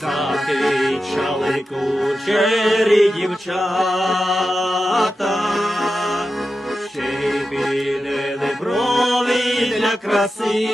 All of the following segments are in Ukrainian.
Закричали кучері дівчата, ще й підели брові для краси.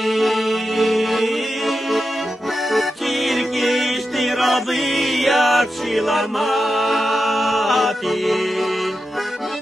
Тільки ж ти роби, як вчила мати,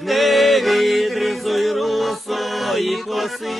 не відрізуй русої коси.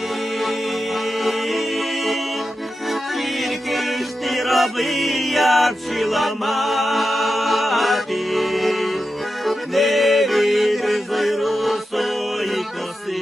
Роби, як вчила не відрізуй русої коси.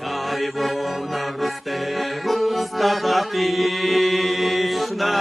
Хай вона росте густа та пишна,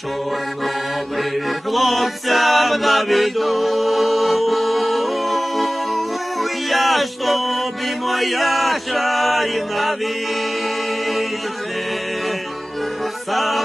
чорнобривим хлопцям на віду. Я ж тобі моя чарівна вічне,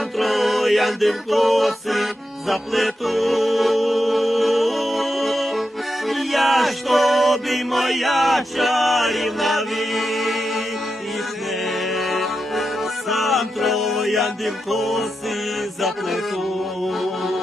сам троянди в коси заплету. Я ж тобі моя чарівна вісне, сам троянди в коси заплету.